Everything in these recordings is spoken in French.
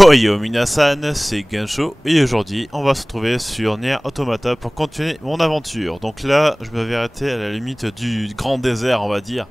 Yo Minasan, c'est Gensho et aujourd'hui on va se retrouver sur Nier Automata pour continuer mon aventure. Donc là je m'avais arrêté à la limite du grand désert on va dire.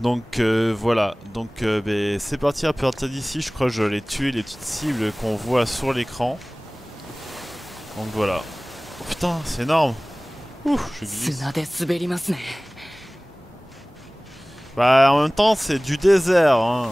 Donc euh, voilà, donc euh, ben, c'est parti à partir d'ici je crois que je l'ai tué les petites cibles qu'on voit sur l'écran. Donc voilà. Oh, putain c'est énorme Ouh je glisse. Bah en même temps c'est du désert hein.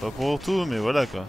Pas pour tout mais voilà quoi.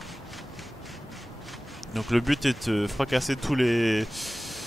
Donc le but est de fracasser tous les...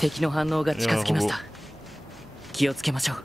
敵の反応が近づきました気をつけましょう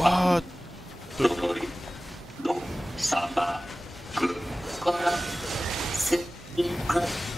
What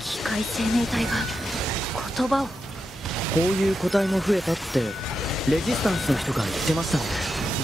機械生命体が言葉をこういう個体も増えたってレジスタンスの人が言ってましたね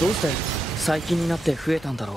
どうして最近になって増えたんだろう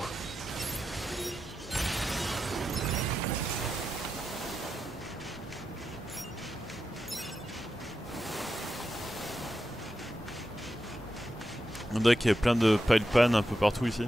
On dirait qu'il y a plein de pile pan un peu partout ici.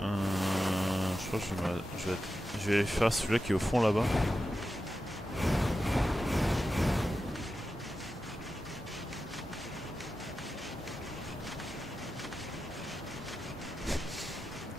Euh, je crois que je vais, m'a- je vais, je vais aller faire celui-là qui est au fond là-bas.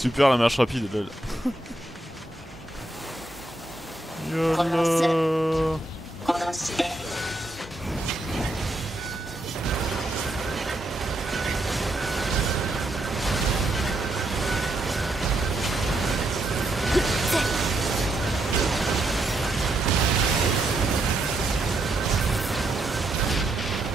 Super la marche rapide, lol.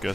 Ok.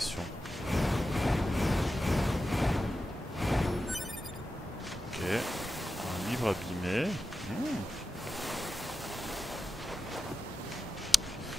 Un livre abîmé.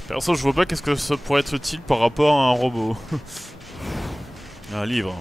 Perso, je vois pas qu'est-ce que ça pourrait être utile par rapport à un robot. un livre.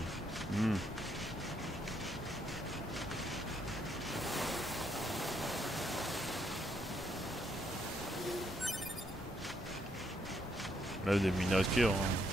Là, des. 死ね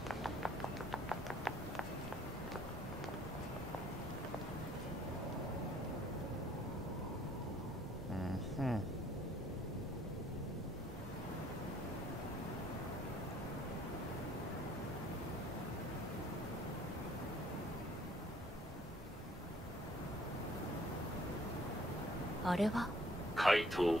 あれは？回答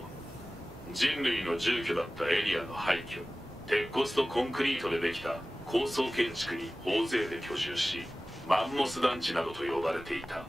人類の住居だったエリアの廃墟。鉄骨とコンクリートでできた高層建築に大勢で居住しマンモス団地などと呼ばれていた。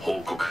報告。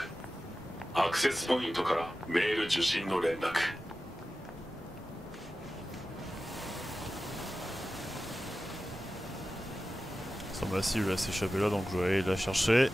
アクセスポイントからメール受信の連絡。Son massif va s'échapper là donc je vais aller la chercher.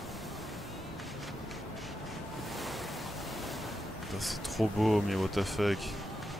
C'est trop beau mais what the fuck.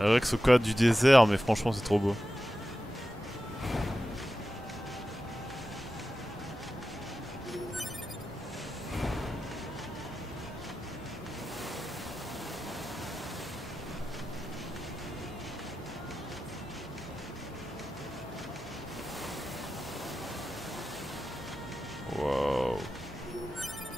Que ce cas du désert mais franchement c'est trop beau.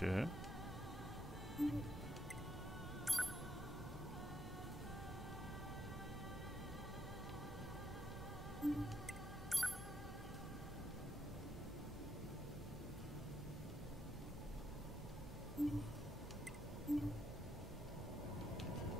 Ok.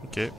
Ok.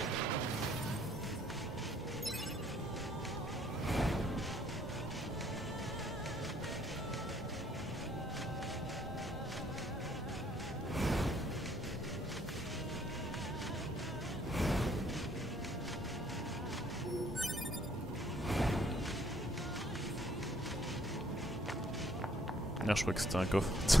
Merde, je crois que c'était un coffre.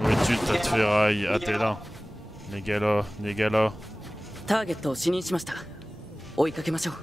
Où es-tu, ta ferraille Ah, t'es là. Négala, Négala. ターゲットを視認しました追いかけましょう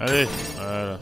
Allez, voilà.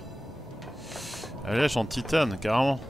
Allez, je suis en titane, carrément.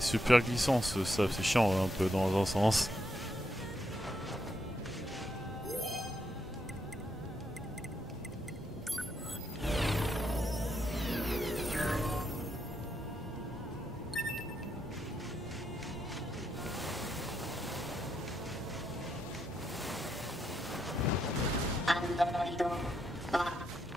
Super glissant ce ça, c'est chiant un peu dans un sens.「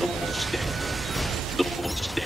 どうしてどうして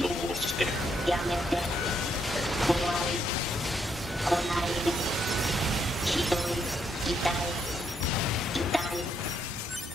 どうしてやめて怖い来ないでひどい痛い痛い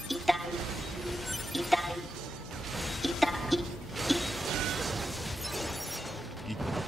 痛い痛い痛い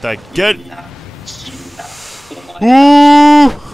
Ta gueule な死んだお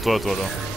做了做。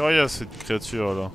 Coriace cette créature là.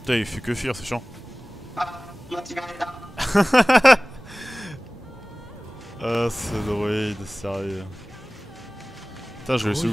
Putain, il fait que fuir, c'est chiant. Ah, ce droïde, sérieux. Putain, je vais sous.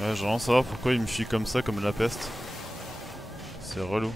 Ouais, j'ai envie de savoir pourquoi il me chie comme ça, comme la peste. C'est relou.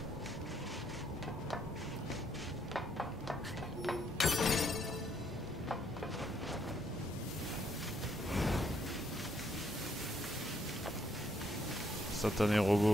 Satané robot.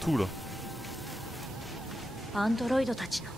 Partout là. アンドロイドたちの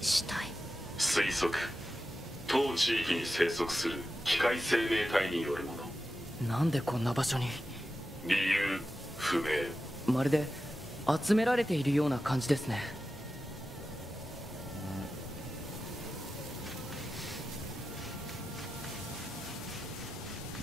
死体。推測。当地域に生息する機械生命体によるもの。うなんでこんな場所に？理由不明。まるで集められているような感じですね。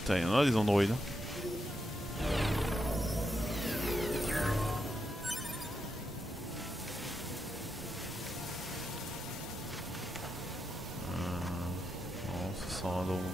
Y en a des androïdes.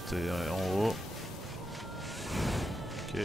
monter euh, en haut. Ok.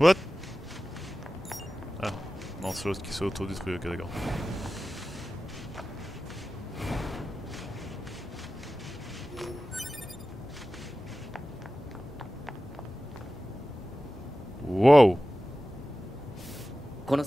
What? Ah, non, c'est l'autre qui s'est autodétruit, ok, d'accord.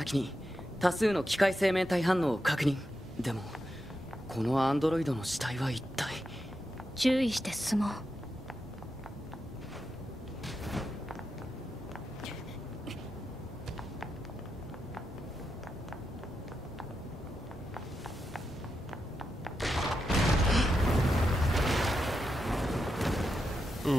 先に多数の機械生命体反応を確認。でもこのアンドロイドの死体は一体。注意して進もう。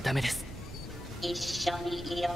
ゃダメです一緒にいよ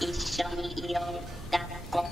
う。一緒にいよう。抱っこ。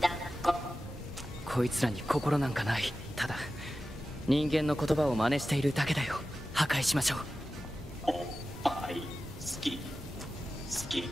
抱っこ。こいつらに心なんかないただ人間の言葉を真似しているだけだよ破壊しましょうおっぱい。好き。好き。好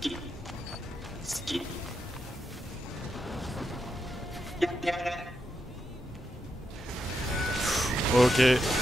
き。好き。やってやる。Ok.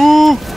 Ouh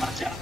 大家。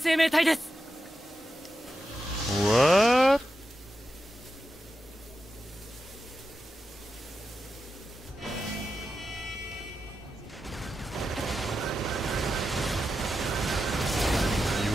生命体です What?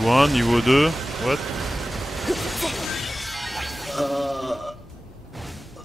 1, niveau 2, what uh,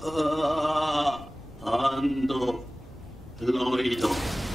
uh,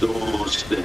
どうして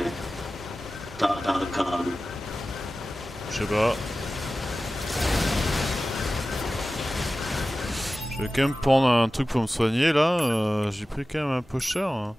Je vais quand même prendre un truc pour me soigner là. Euh, J'ai pris quand même un pocher. Hein.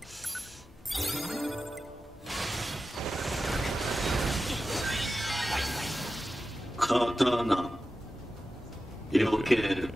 Okay.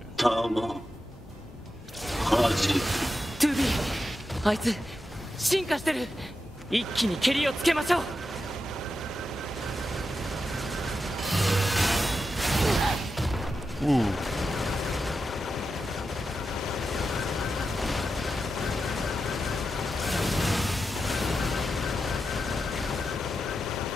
Ooh.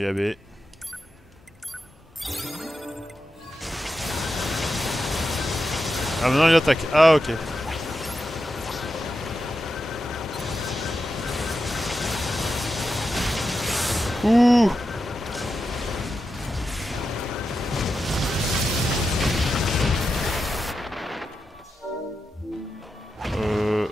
UAB. Ah maintenant il attaque. Ah ok.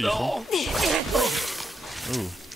你好嗯。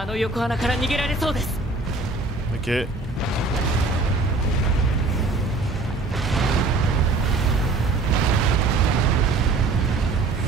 あの横穴から逃げられそうです Ok.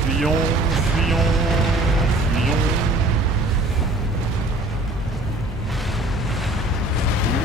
Fuyons, fuyons, fuyons.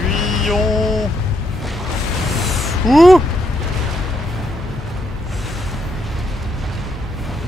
Fuyons. Ouh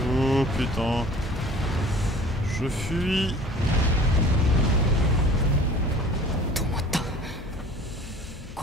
Oh putain. Je fuis.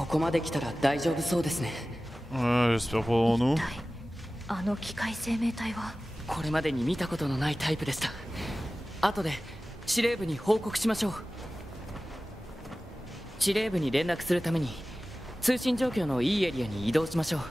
ここまで来たら大丈夫そうですね。Ouais, j'espère pour nous. 一体あの機械生命体は？これまでに見たことのないタイプでした。後で司令部に報告しましょう。司令部に連絡するために通信状況のいいエリアに移動しましょう。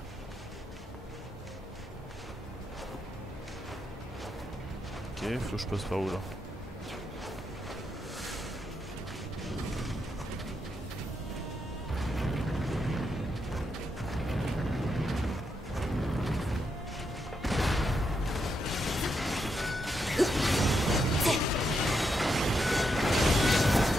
Ok, faut que je passe par où là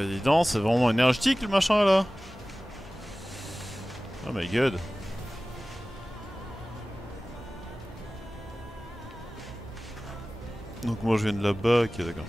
Mais bah dis donc, c'est vraiment énergétique le machin là Oh my god Donc moi je viens de là-bas, ok d'accord.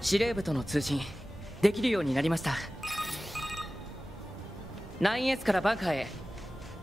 司令部との通信できるようになりました 9S からバンカーへ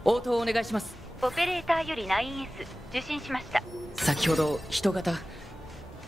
応答お願いします オペレーターより 9S 受信しました。先ほど人型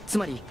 つまり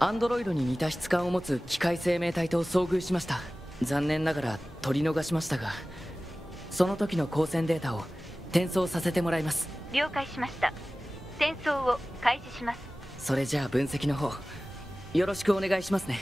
アンドロイドに似た質感を持つ機械生命体と遭遇しました。残念ながら取り逃しましたがその時の光線データを転送させてもらいます。了解しました。転送を開始します。それじゃあ分析の方よろしくお願いしますね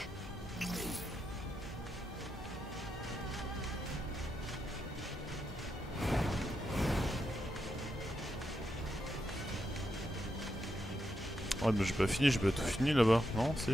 Ouais mais j'ai pas fini, j'ai pas tout fini là-bas, non si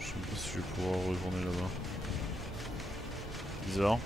Je sais pas si je vais pouvoir retourner là-bas. Bizarre.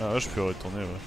Ah je peux retourner ouais.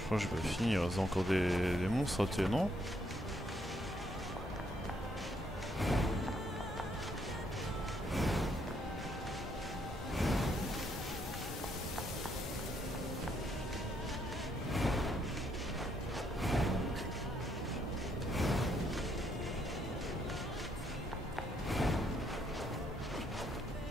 Je crois que j'ai pas fini, il reste encore des, des monstres à tuer, non?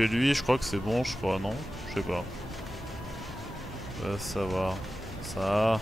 Lui, je crois que c'est bon, je crois, non? Je sais pas. Va savoir. Ça.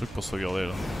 Truc pour sauvegarder là.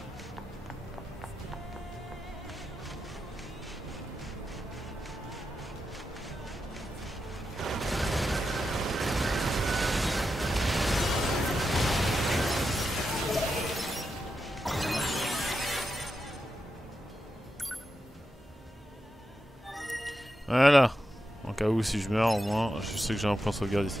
Cas où si je meurs au moins, je sais que j'ai un point de sauvegarde ici.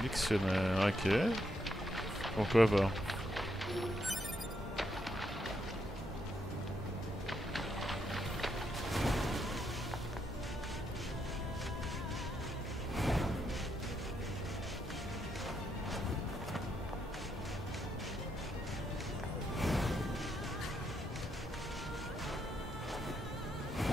Dictionnaire, ok. Pourquoi pas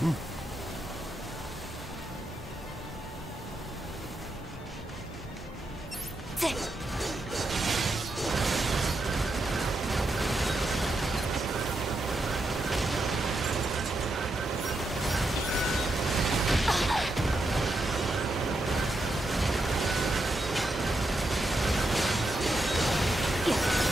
Bien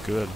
que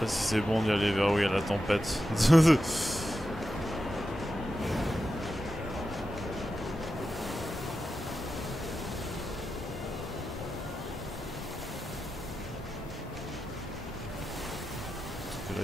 pas si c'est bon d'y aller vers où il y a la tempête.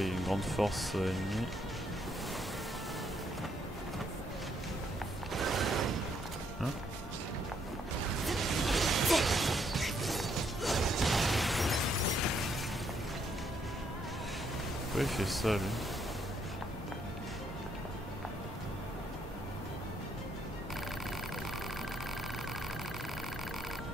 Une grande force euh, ennemie.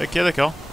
Ok. D'accord.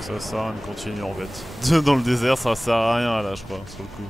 Ça sert à rien de continuer en fait. Dans le désert, ça sert à rien là, je crois, sur le coup.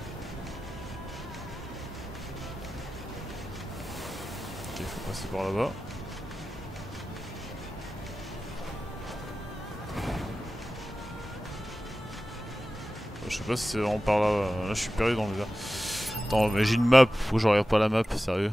Ok, faut passer par là-bas. Je sais pas si c'est vraiment par là. euh, Là, je suis perdu dans le désert. Attends, mais j'ai une map. Faut que je regarde pas la map, sérieux.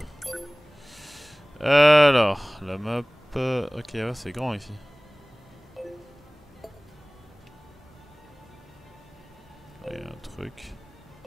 Alors, la map. euh, Ok, ouais, c'est grand ici.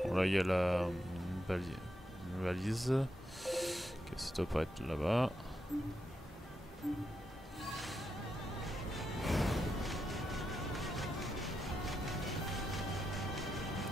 Bon, là, il y a la une valise. Ok, ça pas être là-bas.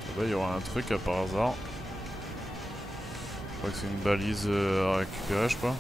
Là-bas, il y aura un truc par hasard. Je crois que c'est une balise euh, à récupérer, je pas.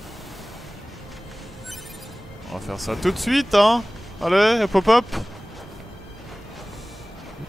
On va faire ça tout de suite, hein Allez,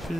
Youpi.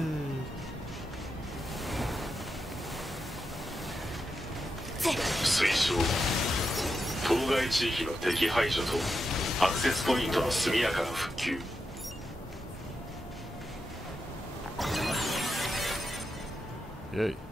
害地域の敵排除とアクセスポイントの速やかな復旧。イェイ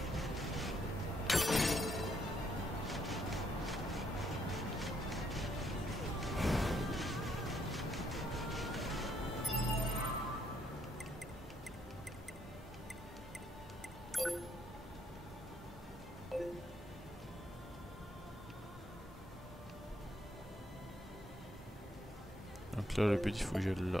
là, le il faut là.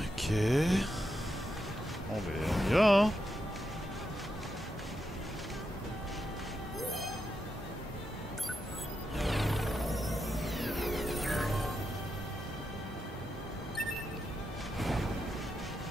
Ok. Bon, ben, on y va.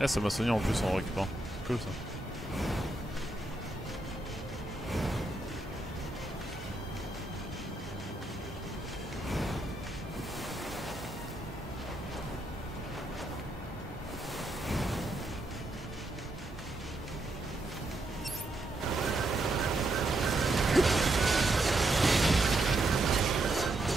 Ah, ça m'a soigné en plus en récupérant. C'est cool ça.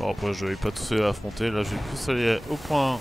Bon après je vais pas tous les affronter, là je vais plus aller au point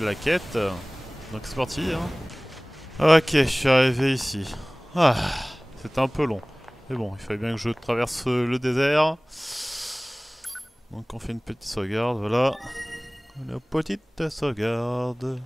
de la quête. Donc c'est parti hein. Ok, je suis arrivé ici. Ah, c'était un peu long. Mais bon, il fallait bien que je traverse le désert. Donc on fait une petite sauvegarde, voilà. Une petite sauvegarde.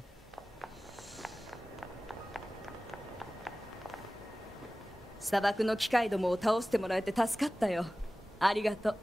砂漠の機械どもを倒してもらえて助かったよありがとう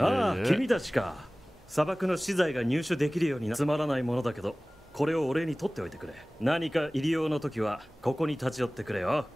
ああ君たちか砂漠の資材が入手できるようになつまらないものだけどこれを俺に取っておいてくれ何か入り用の時はここに立ち寄ってくれよ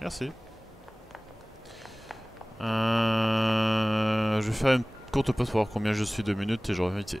Merci. Euh, je vais faire une courte pause pour voir combien je suis de minutes et je reviens vite.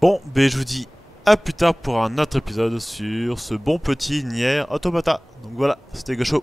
Bon, ben je vous dis à plus tard pour un autre épisode sur ce bon petit Nier Automata. Donc voilà, c'était Gosho.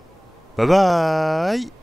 Bye bye